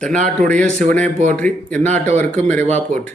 தென்னாட்டுடைய சிவனை போற்றி எந்நாட்டவருக்கும் இறைவா போற்றி.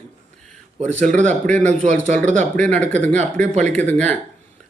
ஒரு சிலரது அப்படியே நான் சொல் சொல்கிறது அப்படியே நடக்குதுங்க அப்படியே பழிக்குதுங்க.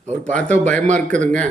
அவர் பார்த்தா பயமாக இருக்குதுங்க.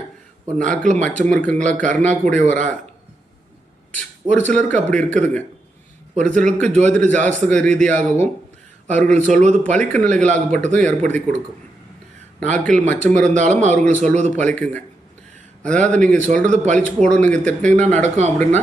ஒரு நாக்கில் மச்சம் இருக்குங்களா கருணா கூடியவரா ஒரு சிலருக்கு அப்படி இருக்குதுங்க. ஒரு சிலருக்கு ஜோதிட ஜாஸ்தக ரீதியாகவும் அவர்கள் சொல்வது பழிக்க நிலைகளாகப்பட்டதும் ஏற்படுத்தி கொடுக்கும். நாக்கில் மச்சம் இருந்தாலும் அவர்கள் சொல்வது பழிக்குங்க. அதாவது நீங்கள் சொல்கிறது பழிச்சு போடும் நீங்கள் திட்டினீங்கன்னா நடக்கும் அப்படின்னா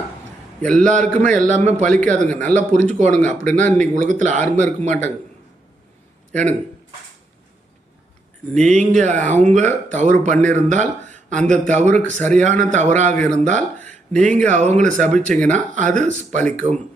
எல்லாருக்குமே எல்லாமே பழிக்காதுங்க. நல்லா புரிஞ்சுக்கோணுங்க. அப்படின்னா இன்றைக்கி உலகத்தில் யாருமே இருக்க மாட்டாங்க. ஏனுங்க? நீங்கள் அவங்க தவறு பண்ணியிருந்தால் அந்த தவறுக்கு சரியான தவறாக இருந்தால் நீங்கள் அவங்கள சபிச்சிங்கன்னா அது பலிக்கும்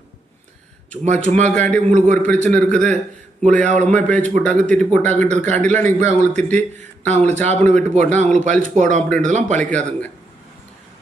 சும்மா சும்மா காண்டி உங்களுக்கு ஒரு பிரச்சனை இருக்குது. உங்களை எவ்வளோமா பேச்சு போட்டாங்க திட்டி போட்டாங்கன்றதுக்காண்டிலாம் நீங்கள் போய் அவங்கள திட்டி நான் அவங்கள சாப்பிட விட்டு போட்டேன் அவங்களுக்கு பழிச்சு போடும் அப்படின்றதெல்லாம் பழிக்காதுங்க.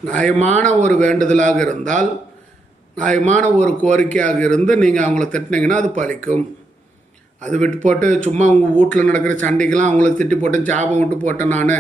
நியாயமான ஒரு வேண்டுதலாக இருந்தால் நியாயமான ஒரு கோரிக்கையாக இருந்து நீங்கள் அவங்கள திட்டினீங்கன்னா அது பழிக்கும். அது விட்டு போட்டு சும்மா உங்கள் வீட்டில் நடக்கிற சண்டைக்கெல்லாம் அவங்கள திட்டி போட்டேன் சாபம் விட்டு போட்டேன் நான்.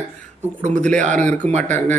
குடும்பத்திலே யாரும் இருக்க மாட்டாங்க.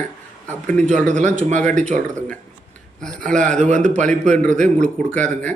அப்படின்னு சொல்கிறதெல்லாம் சும்மா காட்டி சொல்கிறதுங்க அதனால் அது வந்து பழிப்புன்றது உங்களுக்கு கொடுக்காதுங்க.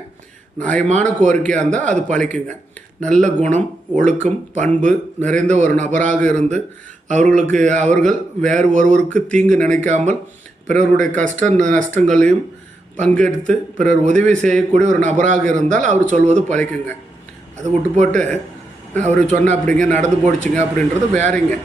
நியாயமான கோரிக்கையாக இருந்தால் அது பழிக்குங்க. நல்ல குணம் ஒழுக்கம் பண்பு நிறைந்த ஒரு நபராக இருந்து அவர்களுக்கு அவர்கள் வேறு ஒருவருக்கு தீங்கு நினைக்காமல் பிறருடைய கஷ்ட நஷ்டங்களையும் பங்கெடுத்து பிறர் உதவி செய்யக்கூடிய ஒரு நபராக இருந்தால் அவர் சொல்வது பழிக்குங்க. அதை விட்டு போட்டு அவர் சொன்ன அப்படிங்க நடந்து போடுச்சுங்க அப்படின்றது வேறங்க.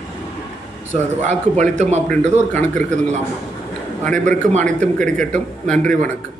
ஸோ அது வாக்கு பழித்தம் அப்படின்றது ஒரு கணக்கு இருக்குதுங்களாமா. அனைவருக்கும் அனைத்தும் கிடைக்கட்டும். நன்றி வணக்கம்.